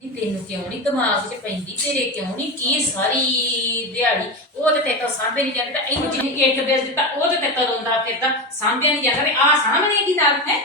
ਨਹੀਂ ਤੈਨੂੰ ਕਿਉਂ ਨਹੀਂ ਦਿਮਾਗ 'ਚ ਪੈਂਦੀ ਤੇਰੇ ਕਿਉਂ ਨਹੀਂ ਕੀ ਸਾਰੀ ਦਿਹਾੜੀ? ਉਹ ਤੇ ਤੇਤੋਂ ਸਾਂਭੇ ਨਹੀਂ ਜਾਂਦਾ ਤੇ ਇਹਨੂੰ ਜਿਹਨੇ ਇੱਕ ਬਿੱਲ ਦਿੱਤਾ ਉਹ ਤੇ ਤੇਤੋਂ ਰੋਂਦਾ ਫਿਰਦਾ ਸਾਂਭਿਆ ਨਹੀਂ ਜਾਂਦਾ ਤੇ ਆਹ ਸਾਂਭਣੇ ਕੀ ਨਾਲ ਹੈ?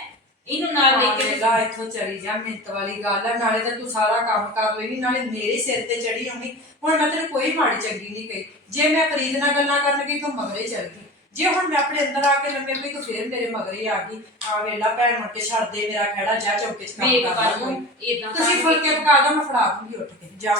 ਇਹਨੂੰ ਨਾਲ ਲੈ ਕੇ ਲਾ ਇੱਥੋਂ ਚਲੀ ਜਾ ਮਿੰਤ ਵਾਲੀ ਗੱਲ ਆ। ਨਾਲੇ ਤਾਂ ਤੂੰ ਸਾਰਾ ਕੰਮ ਕਰ ਲੈਣੀ ਨਾਲੇ ਮੇਰੇ ਸਿਰ ਤੇ ਚੜੀ ਆਉਣੀ ਹੁਣ ਮੈਂ ਤੇਰੇ ਕੋਈ ਮਾੜੀ ਚੰਗੀ ਨਹੀਂ ਕਹੀ। ਜੇ ਮੈਂ ਪ੍ਰੀਤ ਨਾਲ ਗੱਲਾਂ ਕਰਨ ਗਈ ਤੂੰ ਮਗਰੇ ਚਲ ਗਈ। ਜੇ ਹੁਣ ਮੈਂ ਆਪਣੇ ਅੰਦਰ ਆ ਕੇ ਲੰਮੇ ਪਈ ਤੂੰ ਫੇਰ ਮੇਰੇ ਮਗਰੇ ਆ ਗਈ। ਆ ਵੇਲਾ ਭੈਣ ਮੁੜ ਕੇ ਛੱਡ ਦੇ ਮੇਰਾ ਖੜਾ ਜਾ ਚੌਕੇ 'ਚ ਕੰਮ ਕਰ। ਇਦਾਂ ਤੁਸੀਂ ਫੁਲਕੇ ਪਕਾ ਦੋ ਮੈਂ ਫੜਾ ਦੂੰਗੀ ਉੱਠ ਕੇ। ਜਾ।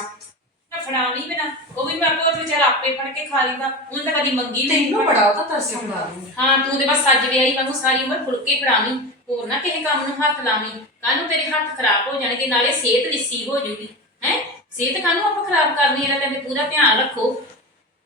ਨਾ ਫੜਾਉਣੀ ਵੀ ਨਾ। ਉਹ ਵੀ ਮੈਂ ਆਪੋ ਵਿਚਾਰਾ ਆਪੇ ਫੜ ਕੇ ਖਾ ਲੈਂਦਾ ਉਹਨੇ ਤਾਂ ਕਦੀ ਮੰਗੀ ਨਹੀਂ ਤੈਨੂੰ ਬੜਾ ਉਹਦਾ ਤਰਸ ਫੜਾ ਦੂੰਗੀ ਹਾਂ ਤੂੰ ਤੇ ਬਸ ਸੱਜ ਵਿਆਹੀ ਵਾਂਗੂ ਸਾਰੀ ਉਮਰ ਫੁਲਕੇ ਫੜਾਵੀਂ। ਹੋਰ ਨਾ ਕਿਸੇ ਕੰਮ ਨੂੰ ਹੱਥ ਲਾਵੀਂ। ਕੱਲ ਨੂੰ ਤੇਰੇ ਹੱਥ ਖਰਾਬ ਹੋ ਜਾਣਗੇ ਨਾਲੇ ਸਿਹਤ ਲਿੱਸੀ ਹੋ ਜੂਗੀ। ਹੈ? ਸਿਹਤ ਕਾਹਨੂੰ ਆਪਾਂ ਖਰਾਬ ਕਰਨੀ ਇਹਦਾ ਤੇ ਪੂਰਾ ਧਿਆਨ ਰੱਖੋ।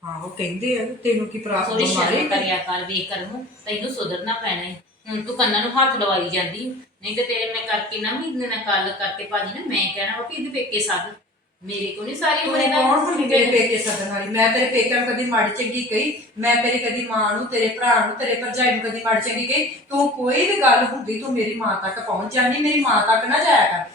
ਆਹੋ ਕਹਿੰਦੇ ਆ ਤੈਨੂੰ ਕੀ ਪ੍ਰਾਪਤ ਥੋੜੀ ਸ਼ਰਮ ਕਰਿਆ ਕਰ ਵੇਖ ਕਰ ਨੂੰ ਤੈਨੂੰ ਸੁਧਰਨਾ ਪੈਣਾ ਹੈ ਹੁਣ ਤੂੰ ਕੰਨਾਂ ਨੂੰ ਹੱਥ ਲਵਾਈ ਜਾਂਦੀ। ਨਹੀਂ ਤੇ ਤੇਰੇ ਮੈਂ ਕਰਕੇ ਨਾ ਮਹੀਨੇ ਨਾਲ ਗੱਲ ਕਰਕੇ ਭਾਜੀ ਨਾ ਮੈਂ ਕਹਿਣਾ ਵਾ ਵੀ ਇਹਦੇ ਪੇਕੇ ਸੱਦ। ਮੇਰੇ ਕੋ ਨਹੀਂ ਸਾਰੀ ਉਮਰ ਤੂੰ ਇਹਦਾ ਕੌਣ ਹੁੰਦੀ ਤੇਰੇ ਪੇਕੇ ਸੱਦਣ ਵਾਲੀ? ਮੈਂ ਤੇਰੇ ਪੇਕਿਆਂ ਨੂੰ ਕਦੀ ਮਾੜੀ ਚੰਗੀ ਕਹੀ ਮੈਂ ਤੇਰੇ ਕਦੀ ਮਾਂ ਨੂੰ ਤੇਰੇ ਭਰਾ ਨੂੰ ਤੇਰੇ ਭਰਜਾਈ ਨੂੰ ਕਦੀ ਮਾੜੀ ਚੰਗੀ ਕਹੀ। ਤੂੰ ਕੋਈ ਵੀ ਗੱਲ ਹੁੰਦੀ ਤੂੰ ਮੇਰੀ ਮਾਂ ਤੱਕ ਪਹੁੰਚ ਜਾਂਦੀ ਮੇਰੀ ਮਾਂ ਤੱਕ ਨਾ ਜਾਇਆ ਕਰ।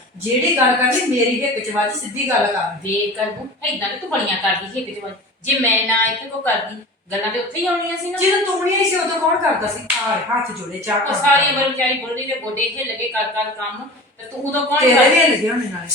ਜਿਹੜੀ ਗੱਲ ਕਰਨੀ ਮੇਰੀ ਹਿੱਕ ਚ ਵੱਜ ਸਿੱਧੀ ਗੱਲ ਕਰ। ਵੇਖ ਕਰ ਦੂੰ ਏਦਾਂ ਤੇ ਤੂੰ ਬੜੀਆਂ ਕਰਦੀ ਸੀ ਇੱਕ ਜਵਾਨ ਜੇ ਮੈਂ ਨਾ ਇੱਥੇ ਕੋ ਕਰਦੀ ਗੱਲਾਂ ਤੇ ਉੱਥੇ ਹੀ ਆਉਣੀਆਂ ਸੀ ਨਾ। ਜਦੋਂ ਤੂੰ ਨਹੀਂ ਸੀ ਉਦੋਂ ਕੌਣ ਕਰਦਾ ਸੀ? ਆ ਹੱਥ ਜੋੜੇ ਚਾਹ ਉਹ ਸਾਰੀ ਉਮਰ ਵਿਚਾਰੀ ਬੁੱਢੀ ਦੇ ਗੋਡੇ ਹਿੱਲ ਕੇ ਕਰ ਕਰ ਕੰਮ। ਤੇ ਤੂੰ ਉਦੋਂ ਕੌਣ ਤੇਰੇ ਕਰਦੀ? ਵੀ ਲੱਗੇ ਹੋਣੇ ਨਾਲੇ।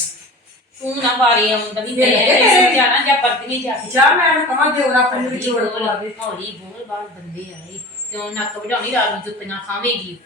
ਤੂੰ ਨਾ ਵਾਰੇ ਆਉਂਦਾ ਵੀ ਇੱਥੇ ਜਾਣਾ ਜਾਂ ਪਰਤਨੀ ਜਾ ਜਾ ਮੈਂ ਕਹਾਂ ਦਿਓ ਆਪਣੇ ਨੂੰ ਜੋੜ ਪਵਾਵੇ ਹੌਲੀ ਬੋਲ ਬਾਲ ਬੰਦੇ ਆਏ ਤੇ ਉਹ ਨੱਕ ਵਢਾਉਣੀ ਰਾਤ ਨੂੰ ਜੁੱਤੀਆਂ ਖਾਵੇਗੀ।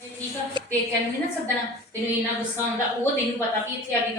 ਤੇ ਠੀਕ ਆ ਤੇ ਕਹਿੰਦੇ ਨਾ ਸੱਦਣਾ ਤੈਨੂੰ ਇੰਨਾ ਗੁੱਸਾ ਆਉਂਦਾ ਉਹ ਤੈਨੂੰ ਪਤਾ ਵੀ ਇੱਥੇ ਆ ਕੇ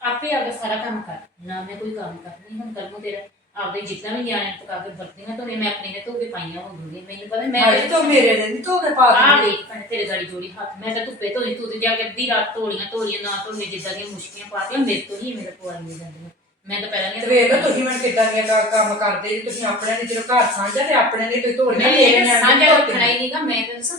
ਆਪੇ ਆ ਕੇ ਸਾਰਾ ਕੰਮ ਕਰ। ਨਾ ਮੈਂ ਕੋਈ ਕੰਮ ਕਰਨੀ ਹੁਣ ਕਰਮੋ ਤੇਰਾ। ਆਪਦੇ ਜਿੱਦਾਂ ਵੀ ਨਿਆਣੇ ਪਕਾ ਕੇ ਵਰਤੀਆਂ ਤੋਂ ਮੈਂ ਆਪਣੇ ਨੇ ਧੋ ਕੇ ਪਾਈਆਂ ਹੁੰਦੀਆਂ ਮੈਨੂੰ ਪਤਾ ਮੈਂ ਮੈਂ ਤਾਂ ਮੇਰੇ ਨੇ ਨਹੀਂ ਧੋ ਕੇ ਪਾ ਆ। ਦਿੱਤੇ ਵੇਖ ਭੈਣੇ ਤੇਰੇ ਗਾੜੀ ਜੋੜੀ ਹੱਥ ਮੈਂ ਤਾਂ ਧੁੱਪੇ ਧੋਣੀ ਤੂੰ ਤੇ ਜਾ ਕੇ ਅੱਧੀ ਰਾਤ ਧੋਲੀਆਂ ਧੋਲੀਆਂ ਨਾ ਧੋਣੇ ਜਿੱਦਾਂ ਦੀਆਂ ਮੁਸ਼ਕੀਆਂ ਪਾਤੀਆਂ ਮੇਰੇ ਤੋਂ ਹੀ ਮੇਰੇ ਕੋਲ ਆਈ ਜਾਂਦੀਆਂ। ਮੈਂ ਤਾਂ ਪਹਿਲਾਂ ਤੇ ਨਹੀਂ ਵੇਖ ਤੁਸੀਂ ਮੈਨੂੰ ਕਿੱਦਾਂ ਦੀਆਂ ਕ- ਕੰਮ ਕਰਦੇ ਜੀ ਤੁਸੀਂ ਆਪਣੇ ਨੇ ਜਦੋਂ ਘਰ ਸਾਂਝਾ ਤੇ ਆਪਣੇ ਨੇ ਤੁਸੀਂ ਧੋੜੀਆਂ ਮੈਂ ਇਹ ਸਾਂਝਾ। ਰੱਖਣਾ ਹੀ ਨਹੀਂਗਾ ਮੈਂ ਤਾਂ ਦੱਸਾਂ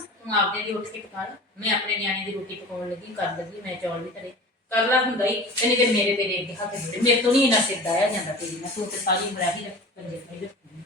ਤੂੰ ਆਪਦੇ ਦੀ ਉੱਠ ਕੇ ਪਕਾ ਲਾ। ਮੈਂ ਆਪਣੇ ਨਿਆਣੇ ਦੀ ਰੋਟੀ ਪਕਾਉਣ ਲੱਗੀ ਕਰ ਲੱਗੀ ਮੈਂ ਚੌਲ ਵੀ ਧਰੇ ਕਰ ਲਾ ਹੁੰਦਾ ਹੀ, ਇਹਨੇ ਤੇ ਮੇਰੇ ਤੇਰੇ ਅੱਗੇ ਹੱਥ ਜੋੜੇ, ਮੇਰੇ ਤੋਂ ਨਹੀਂ ਇੰਨਾ ਸਿੱਧਾ ਦਾਇਆ ਜਾਂਦਾ ਤੇਰੀ ਨਾਲ, ਤੂੰ ਤੇ ਸਾਰੀ ਉਮਰ ਹੀ ਰੱਖ ਪੰਜੇ ਪਾਈ ਰੱਖੀ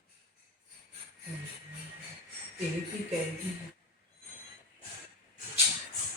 ਇਹ ਕੀ ਕਹਿਦੀ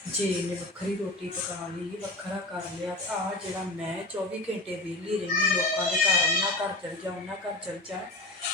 ਜੇ ਇਹਨੇ ਵੱਖਰੀ ਰੋਟੀ ਪਕਾ ਲਈ, ਵੱਖਰਾ ਕਰ ਲਿਆ ਆ ਜਿਹੜਾ ਮੈਂ 24 ਘੰਟੇ ਵਿਹਲੀ ਰਹਿੰਦੀ, ਲੋਕਾਂ ਦੇ ਘਰ, ਉਹਨਾਂ ਘਰ ਚਲ ਜਾ, ਉਹਨਾਂ ਘਰ ਚਲ ਜਾ,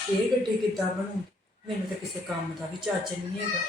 ਇਹ ਗੱਡੀ ਕਿੱਦਾਂ ਬਣੂ ਮੈਨੂੰ ਤਾਂ ਕਿਸੇ ਕੰਮ ਦਾ ਵੀ ਚੱਜ ਨਹੀਂ ਹੈਗਾ।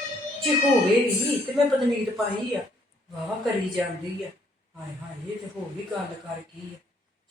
ਜੇ ਹੋਵੇ ਵੀ, ਤੇ ਮੈਂ ਪਤਨੀਤ ਪਾਈ ਆ, ਵਾਹ, ਕਰੀ ਜਾਂਦੀ ਆ। ਹਾਏ ਹਾਏ, ਇਹ ਤੇ ਹੋ ਵੀ ਗੱਲ ਕਰ ਗਈ ਆ।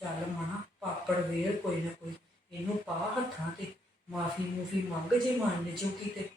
ਚੱਲ ਮਣਾ ਪਾਪੜ ਵੇਲ ਕੋਈ ਨਾ ਕੋਈ, ਇਹਨੂੰ ਪਾ ਹੱਥਾਂ ਤੇ, ਮਾਫੀ ਮੂਫੀ ਮੰਗ ਜੇ ਮੰਨ ਜੋ ਕਿਤੇ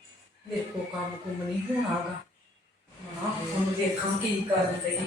ਮੇਰੇ ਕੋ ਕੰਮ ਕੁਮ ਨਹੀਂ ਹੋਣਾਗਾ। ਮਣਾ ਹੁਣ ਵੇਖਾਂ ਕੀ ਕਰ ਰਹੀ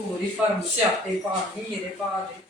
ਹੋਰ ਹੀ ਸਿਆਪੇ ਪਾ ਕੇ ਮੇਰੇ ਪਾ ਦੇ।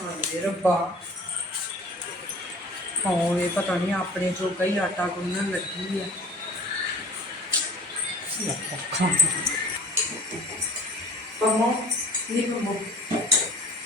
ਹਾਏ ਰੱਬਾ। ਹਾਂ ਇਹ ਪਤਾ ਨਹੀਂ ਆਪਣੇ ਜੋ ਕਈ ਆਟਾ ਗੁੰਨਣ ਲੱਗੀ ਆ। ਅੱਖਾਂ ਪੰਮੋ ਨਹੀਂ ਪੰਮੋ।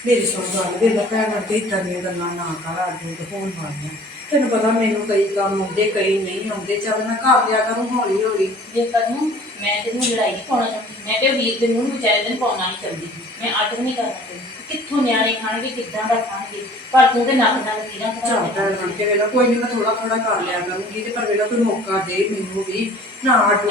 ਮੇਰੀ ਸੁਣ ਗੱਲ ਵੇ ਭੈਣਾਂ ਤੇ ਇਦਾਂ ਦੀਆਂ ਗੱਲਾਂ ਨਾ ਕਰ ਅੱਗੇ ਤੇ ਹੋਣ ਵਾਲੀਆਂ। ਤੈਨੂੰ ਪਤਾ ਮੈਨੂੰ ਕਈ ਕੰਮ ਆਉਂਦੇ, ਕਈ ਨਹੀਂ ਆਉਂਦੇ, ਚੱਲ ਮੈਂ ਘਰ ਲਿਆ ਕਰੂੰ ਹੌਲੀ ਹੌਲੀ ਜੇ ਕਰੂੰ ਮੈਂ ਤੈਨੂੰ ਲੜਾਈ ਨਹੀਂ ਪਾਉਣਾ ਚਾਹੁੰਦੀ। ਮੈਂ ਤੇ ਵੀਰ ਦੇ ਮੂੰਹ ਨੂੰ ਵਿਚਾਰੇ ਦਿਨ ਪਾਉਣਾ ਨਹੀਂ ਚਾਹੁੰਦੀ। ਮੈਂ ਅੱਡ ਵੀ ਨਹੀਂ ਕਰਨਾ ਚਾਹੁੰਦੀ ਕਿੱਥੋਂ ਨਿਆਣੇ ਖਾਣਗੇ ਕਿੱਦਾਂ ਦਾ ਖਾਣਗੇ? ਪਰ ਤੂੰ ਤੇ ਨੱਕ ਨਾਲ ਤੀਰਾਂ ਚੱਲ ਖੜਾ ਭੈਣ ਬਣ ਕੇ ਵੇਲਾ ਕੋਈ ਨਹੀਂ ਮੈਂ ਥੋੜਾ ਥੋੜਾ ਕਰ ਲਿਆ ਕਰੂੰਗੀ ਤੇ ਪਰ ਵੇਲਾ ਤੂੰ ਮੌਕਾ ਦੇ ਮੈਨੂੰ ਵੀ। ਨਾ ਆਟੋ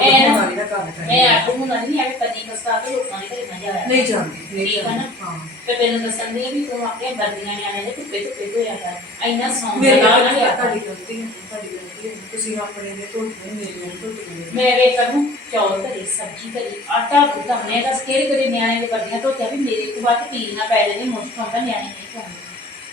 ਨਾ- ਵਾਲੀ ਨਾ ਗੱਲ ਕਰੀ ਮੈਂ ਅੱਡ ਨੂੰ ਨਹੀਂ ਆਵੇ ਕਦੀ ਕਸਤਾ ਕੇ ਲੋਕਾਂ ਦੇ ਘਰੇ ਨਾ ਜਾਇਆ ਨਹੀਂ ਜਾਂਦੀ ਨਹੀਂ? ਜਾਂਦੀ ਹਾਂ। ਤੇ ਤੈਨੂੰ ਦੱਸਣ ਦੀ ਵੀ ਤੂੰ ਆਪਣੇ ਵਰਦੀਆਂ ਨਿਆਣੇ ਦੇ ਧੁੱਪੇ ਧੁੱਪੇ ਧੋਇਆ ਕਰ। ਇੰਨਾ ਸੌਂ ਮੇਰੇ ਦਾ ਨਾਲ ਨਾ ਲਿਆ ਕਰ ਤੁਹਾਡੀ ਗਲਤੀ ਹੈ ਤੁਹਾਡੀ ਗਲਤੀ ਹੈ। ਤੁਸੀਂ ਆਪਣੇ ਦੇ ਧੋਤੇ ਮੇਰੇ ਨਾਲ ਧੋਤੇ ਮੈਂ ਵੇ ਕਰੂੰ ਚੌਲ ਧਰੇ ਸਬਜ਼ੀ ਧਰੀ ਆਟਾ ਗੁੱਦਾ। ਮੈਂ ਦੱਸ ਕਿਹੜੇ ਕਿਹੜੇ ਨਿਆਣੇ ਦੇ ਵਰਦੀਆਂ ਧੋਤਿਆ ਵੀ ਮੇਰੇ ਤੋਂ ਬਾਅਦ ਪੀਲ ਨਾ ਪੈ ਜਾਣੀ ਆਉਂਦਾ ਨਿਆਣੇ ਨਹੀਂ ਖਾਂਦੇ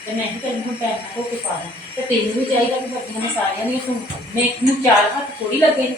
ਤੇ ਮੈਂ ਹੀ ਤੈਨੂੰ ਹੁਣ ਟਾਈਮ ਨਾਲ ਧੋ ਕੇ ਪਾ ਦਾਂ ਤੇ ਤੈਨੂੰ ਵੀ ਚਾਹੀਦਾ ਕਿ ਵਰਦੀਆਂ ਨੇ ਸਾਰਿਆਂ ਦੀਆਂ ਤੂੰ ਮੈਂ ਨੂੰ ਚਾਰ ਹੱਥ ਥੋੜੀ ਲੱਗੇ ਨੇ।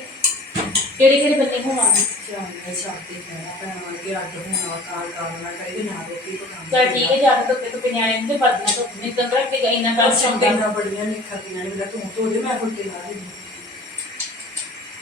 ਕਿਹੜੇ ਕਿਹੜੇ ਬੰਦੇ ਹੋਵਾਂਗੇ ਚਾਹੇ ਸ਼ਾਦੀ ਕਰਾ ਭੈਣਾਂ ਕੇ ਅੱਡ ਹੋਣਾ ਕਾਲ ਕਰਨਾ ਕਰੇ ਨਾ ਰੋਟੀ ਪਕਾਉਣੀ ਚਲ ਠੀਕ ਹੈ ਜਾ ਕੇ ਧੁੱਪੇ ਧੁੱਪੇ ਨਿਆਣੇ ਦੇ ਵਰਦੀਆਂ ਧੋ ਮੈਂ ਤਾਂ ਰੱਖ ਕੇ ਗਈ ਨਾ ਕਰ ਸ਼ੌਂਕਾਂ ਨਾਲ ਬੜੀਆਂ ਨਿਖਰਦੀਆਂ ਨੇ ਮੇਰਾ ਤੂੰ ਧੋ ਦੇ ਮੈਂ ਫੁਲਕੇ ਲਾ ਦੇ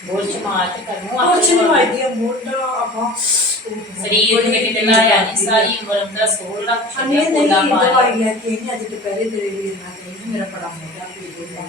ਬੋਲ ਚਮਾਰ ਤੇ ਕਰੂੰ ਹੋਰ ਚ ਨਹੀਂ ਵਾਈਦੀ ਆ ਮੋਢਾ ਆਪਾਂ ਸਰੀਰ ਨੂੰ ਕਿਤੇ ਲਾਇਆ ਨਹੀਂ ਸਾਰੀ ਉਮਰ ਦਾ ਸੋਲ ਰੱਖ ਅਨੇ ਛੱਡਿਆ ਨਹੀਂ ਕੋਲਾ ਮਾਰਿਆ। ਦਵਾਈ ਲੈ ਕੇ ਨਹੀਂ ਅੱਜ ਦੁਪਹਿਰੇ ਤੇਰੇ ਵੀਰ ਨਾਲ ਗਈ ਮੇਰਾ ਬੜਾ ਮੋਢਾ ਪੀੜ ਹੋ ਰਿਹਾ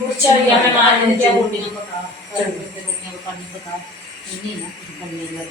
ਰੋਟੀਆਂ ਪਕਾ ਚੱਲ। ਚੱਲ ਰੋਟੀਆਂ ਪਕਾਣੀ ਪਕਾ। ਨਹੀਂ ਨਾ ਬੰਨੇ ਲੱਗ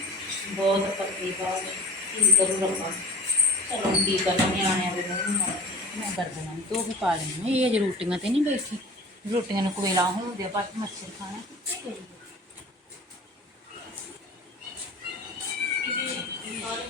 ਬਹੁਤ ਪੱਕੀ ਬਾਤ ਕੀ ਕਰੂ ਰੱਬਾ ਚਲੋ ਕੀ ਕਰਨਾ ਨਿਆਣਿਆਂ ਦੇ ਨੂੰ ਮੈਂ ਕਰ ਦੇਣਾ ਤੂੰ ਵੀ ਪਾ ਲੈਣੀ ਇਹ ਜੇ ਰੋਟੀਆਂ ਤੇ ਨਹੀਂ ਬੈਠੀ। ਰੋਟੀਆਂ ਨੂੰ ਕੋਵੇਲਾ ਪਰ ਮੱਛਰ ਖਾਣਾ?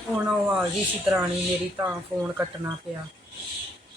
ਹੁਣ ਉਹ ਆ ਗਈ ਸੀ ਤਰਾਣੀ ਮੇਰੀ ਤਾਂ ਫੋਨ ਕੱਟਣਾ ਪਿਆ।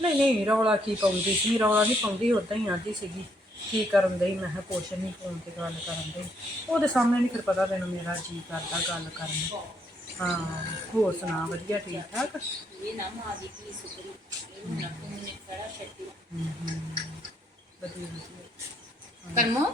ਨਹੀਂ ਨਹੀਂ ਰੌਲਾ ਕੀ ਪਾਉਂਦੀ ਸੀ? ਰੌਲਾ ਨਹੀਂ ਪਾਉਂਦੀ ਉਦਾਂ ਹੀ ਆਂਦੀ ਸੀਗੀ। ਕੀ ਕਰਨ ਦਈ ਮੈਂ ਕਿਹਾ ਕੁਛ ਨਹੀਂ ਫੋਨ ਤੇ ਗੱਲ ਕਰਨ ਦਈ ਉਹਦੇ ਸਾਹਮਣੇ ਨਹੀਂ ਫਿਰ ਪਤਾ ਤੈਨੂੰ ਮੇਰਾ ਜੀ ਕਰਦਾ ਗੱਲ ਕਰਨ। ਨੂੰ। ਹਾਂ ਹੋਰ ਸੁਣਾ ਵਧੀਆ ਠੀਕ ਠਾਕ? ਇਹ ਨਾ ਮਾਂ ਦੀ ਕੀ ਸੁਕਰੀ ਇਹ ਨਾ ਨੇ ਖੜਾ ਛੱਡੀ। ਵਧੀਆ ਵਧੀਆ। ਕਰਮੋ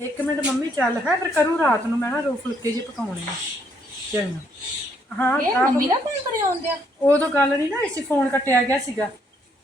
ਇੱਕ ਮਿੰਟ ਮੰਮੀ ਚੱਲ ਹੈ ਫਿਰ ਕਰੂ ਰਾਤ ਨੂੰ ਮੈਂ ਨਾ ਰੋ ਫੁਲਕੇ ਜਿਹੇ ਪਕਾਉਣੇ ਆ। ਚੰਗਾ। ਹਾਂ ਇਹ ਆਹ ਮੰਮੀ ਦਾ ਫੋਨ ਕਰੇ ਆਉਂਦੇ ਆ ਉਦੋਂ ਗੱਲ ਨਹੀਂ ਨਾ ਇਸੇ ਫੋਨ ਕੱਟਿਆ ਗਿਆ ਸੀਗਾ।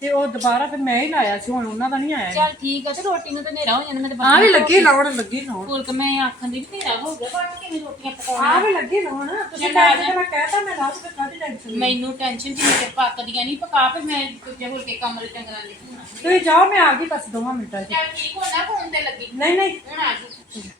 ਤੇ ਉਹ ਦੁਬਾਰਾ ਫਿਰ ਮੈਂ ਹੀ ਲਾਇਆ ਸੀ ਹੁਣ ਉਹਨਾਂ ਦਾ ਨਹੀਂ ਆਇਆ। ਚੱਲ ਠੀਕ ਆ ਤੇ ਰੋਟੀ ਨੂੰ ਤਾਂ ਹਨੇਰਾ ਹੋ ਜਾਣਾ ਮੈਂ ਤਾਂ ਆ ਵੀ ਲੱਗੀ ਲਾਉਣ ਲੱਗੀ ਲਾਉਣ। ਫੁਲਕ ਮੈਂ ਆਖਣ ਦੀ ਵੀ ਹਨੇਰਾ ਹੋ ਗਿਆ ਬਾਅਦ ਕਿਵੇਂ ਰੋਟੀਆਂ ਪਕਾਉਣੀਆਂ? ਆ ਵੀ ਲੱਗੀ ਲਾਉਣ। ਤੁਸੀਂ ਟੈਨਸ਼ਨ ਮੈਂ ਕਹਿਤਾ ਮੈਂ ਲਾਸ ਤੇ ਕਾਦੀ ਟੈਨਸ਼ਨ ਮੈਨੂੰ ਟੈਨਸ਼ਨ ਜੀ ਮੇਰੇ ਪੱਕਦੀਆਂ ਨਹੀਂ ਪਕਾ ਫਿਰ ਮੈਂ ਦੂਜੇ ਫੁਲਕੇ ਕੰਮ ਦੇ ਟੰਗਰਾਂ ਹੋਣਾ ਤੁਸੀਂ ਜਾਓ ਮੈਂ ਆ ਗਈ ਬਸ ਦੋਵਾਂ ਮਿੰਟਾਂ 'ਚ। ਚੱਲ ਠੀਕ ਹੋਣਾ ਫੋਨ ਤੇ ਲੱਗੀ। ਨਹੀਂ ਨਹੀਂ। ਹੁਣ ਆ ਗਈ।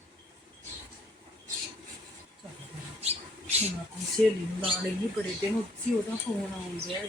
ਸਹੇਲੀ ਨੂੰ ਲਾ ਲਈ ਬੜੇ ਦਿਨ ਹੋ ਸੀ ਉਹਦਾ ਫੋਨ ਆਉਣ ਗਿਆ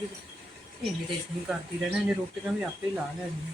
ਇੰਨੀ ਤੇ ਨਹੀਂ ਕਰਦੀ ਰਹਿਣਾ ਇਹਨੇ ਰੋਟੀਆਂ ਵੀ ਆਪੇ ਲਾ ਲੈਣੀਆਂ।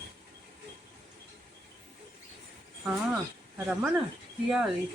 ਹਾਂ ਰਮਨ ਕੀ ਹਾਲ ਈ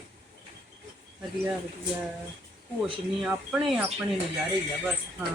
ਵਧੀਆ ਵਧੀਆ। ਕੁਛ ਨਹੀਂ ਆਪਣੇ ਆਪਣੇ ਨਜ਼ਾਰੇ ਹੀ ਆ ਬਸ ਹਾਂ।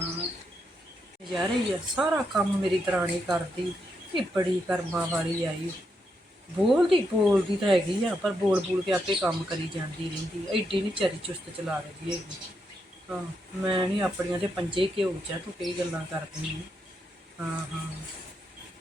ਨਜ਼ਾਰੇ ਹੀ ਆ ਸਾਰਾ ਕੰਮ ਮੇਰੀ ਦਰਾਣੀ ਕਰਦੀ ਇਹ ਬੜੀ ਕਰਮਾਂ ਵਾਲੀ ਆਈ। ਬੋਲਦੀ ਬੋਲਦੀ ਤਾਂ ਹੈਗੀ ਆ ਪਰ ਬੋਲ ਬੋਲ ਕੇ ਆਪੇ ਕੰਮ ਕਰੀ ਜਾਂਦੀ ਰਹਿੰਦੀ ਐਡੀ ਨਹੀਂ ਚਰੀ ਚੁਸਤ ਚਲਾ ਰਹੀ ਹੈਗੀ। ਹਾਂ ਮੈਂ ਨਹੀਂ ਆਪਣੀਆਂ ਦੇ ਪੰਜੇ ਘਿਓ ਚ ਆ, ਤੂੰ ਕਈ ਗੱਲਾਂ ਕਰਦੀ ਹੈ ਹਾਂ ਹਾਂ।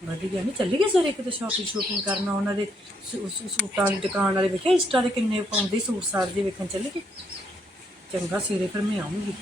ਵਧੀਆ ਨਹੀਂ ਚੱਲੀ ਗਏ ਸਰੇ ਕਿਤੇ ਸ਼ਾਪਿੰਗ ਸ਼ੋਪਿੰਗ ਕਰਨਾ ਉਹਨਾਂ ਦੇ ਸੂ- ਸੂ- ਸੂਟਾਂ ਦੀ ਦੁਕਾਨ ਵਾਲੇ ਵੇਖਿਆ, ਇੰਸਟਾ ਦੇ ਕਿੰਨੇ ਪਾਉਂਦੇ ਸੂਟ ਸਾੜ ਦੇ ਵੇਖਣ ਚੱਲੀ ਗਏ? ਚੰਗਾ ਸਿਰੇ ਫਿਰ ਮੈਂ ਆਉਂਗੀ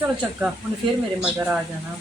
ਚਲੋ ਚੰਗਾ, ਹੁਣ ਫਿਰ ਮੇਰੇ ਮਗਰ ਆ ਜਾਣਾ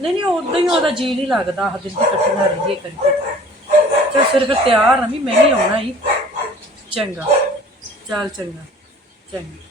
ਨਹੀਂ ਨਹੀਂ ਉਦਾਂ ਹੀ ਉਹਦਾ ਜੀ ਨਹੀਂ ਲੱਗਦਾ, ਆਹ ਦਿਨ ਤੇ ਇਕੱਠੀਆਂ ਰਹੀਏ ਕਰਕੇ ਚਲ ਫਿਰ ਫਿਰ ਤਿਆਰ ਆ, ਵੀ ਮੈਂ ਵੀ ਆਉਣਾ ਹੀ ਚੰਗਾ, ਚੱਲ ਚੰਗਾ ਚੰਗਾ।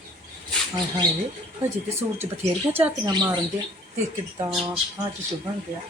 ਹਾਏ ਹਾਏ, ਹਜੇ ਤੇ ਸੂਟ ਚ ਬਥੇਰੀਆਂ ਝਾਤੀਆਂ ਮਾਰਨ ਦੇ ਤੇ ਕਿੱਦਾਂ ਹੱਥ ਚੁਭਣ ਪਿਆ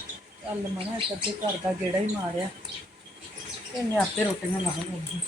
ਚੱਲ ਮਨਾ ਇੱਕ ਅੱਧੇ ਘਰ ਦਾ ਗੇੜਾ ਹੀ ਮਾਰਿਆ। ਇਹਨੇ ਆਪੇ ਰੋਟੀਆਂ ਲਾ ਲੈਣੀਆਂ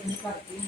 ਇਹਨੇ ਕਰਦੀ